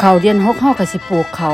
เขาเดือนหกเฮาก็สิปลูกเขา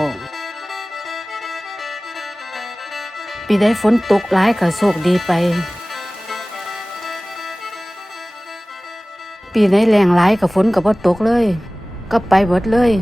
ปีใดฝนตกหลายก็โชคดีไป ปีไหนแรงหลายกับฝนกับว่าตกเลย ก็ไปเบิดเลย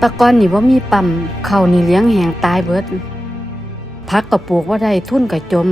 ตะกอนนี่ว่ามีปั๊มเขานี่เลี้ยงแหงตายเบิดพักกับปลูกว่าได้ทุ่นกับจม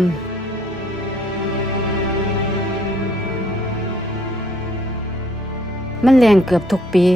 มันแรงเกือบทุกปี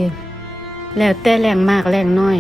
แล้วแต่แรงมากแรงน้อย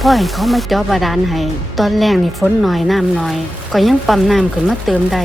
พ่อให้เขามาจาะบาดาลให้ ตอนแรกนี่ฝนหน่อยน้ำหน่อย ก็ยังปั๊มน้ำขึ้นมาเติมได้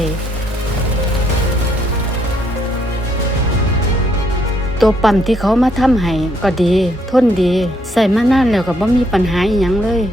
ตัวปั๊มที่เขามาทำให้ก็ดี ทนดี ใส่มานานแล้วก็บ่มีปัญหาอีหยังเลย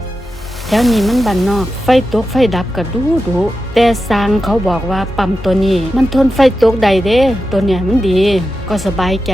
แถวนี้มันบ้านนอก ไฟตกไฟดับก็ดูดูแต่สร้างเขาบอกว่าปั๊มตัวนี้ มันทนไฟตกได้เด้ตัวเนี้ยมันดี ก็สบายใจ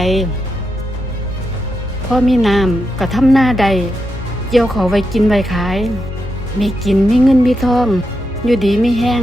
พอมีน้ำก็ทำหน้าได้เกี่ยวเขาไว้กินไว้ขาย มีกินมีเงินมีทอง อยู่ดีไม่แห้ง